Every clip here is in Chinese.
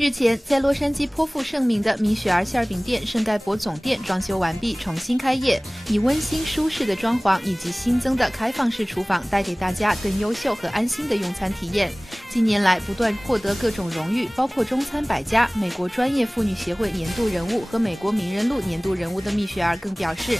日前，在洛杉矶颇负盛名的米雪儿馅饼店圣盖博总店装修完毕，重新开业，以温馨舒适的装潢以及新增的开放式厨房，带给大家更优秀和安心的用餐体验。近年来，不断获得各种荣誉，包括中餐百家、美国专业妇女协会年度人物和美国名人录年度人物的米雪儿，更表示：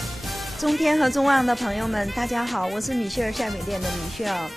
中天和中望的朋友们，大家好，我是米雪儿馅饼店的米雪儿。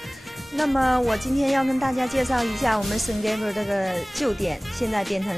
那么我今天要跟大家介绍一下我们圣盖博这个旧店，现在变成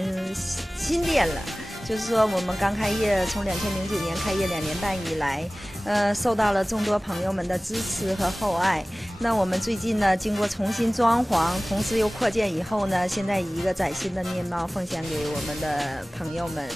新店了。就是说我们刚开业，从两千零九年开业两年半以来，呃，受到了众多朋友们的支持和厚爱。那我们最近呢，经过重新装潢，同时又扩建以后呢，现在以一个崭新的面貌奉献给我们的朋友们，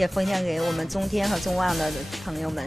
也分享给我们中天和中旺的朋友们。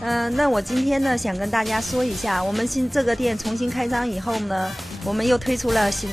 嗯，那我今天呢，想跟大家说一下，我们新这个店重新开张以后呢，我们又推出了新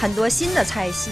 很多新的菜系，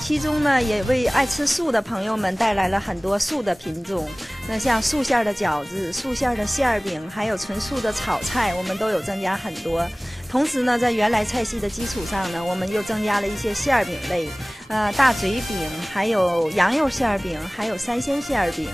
其中呢，也为爱吃素的朋友们带来了很多素的品种。那像素馅的饺子、素馅的馅儿饼，还有纯素的炒菜，我们都有增加很多。同时呢，在原来菜系的基础上呢，我们又增加了一些馅儿饼类，呃，大嘴饼，还有羊肉馅儿饼，还有三鲜馅儿饼，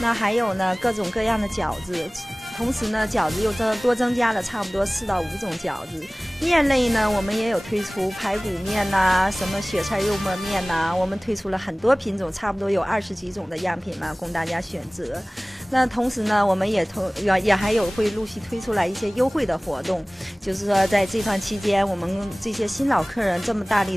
那还有呢，各种各样的饺子。同时呢，饺子又增多增加了差不多四到五种饺子。面类呢，我们也有推出排骨面呐，什么雪菜肉末面呐，我们推出了很多品种，差不多有二十几种的样品嘛，供大家选择。那同时呢，我们也同也也还有会陆续推出来一些优惠的活动，就是说在这段期间，我们这些新老客人这么大力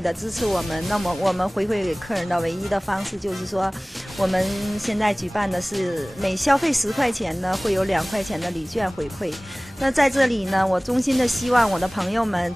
的支持我们，那么我们回馈给客人的唯一的方式就是说，我们现在举办的是每消费十块钱呢，会有两块钱的礼券回馈。那在这里呢，我衷心的希望我的朋友们，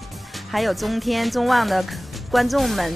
还有中天中旺的观众们，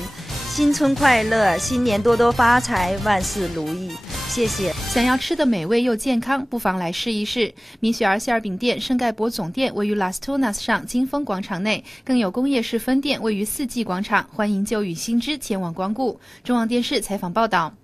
新春快乐，新年多多发财，万事如意。谢谢。想要吃的美味又健康，不妨来试一试米雪儿馅儿饼店。圣盖博总店位于 Las Tunas 上金峰广场内，更有工业市分店位于四季广场。欢迎就与新知前往光顾。中网电视采访报道。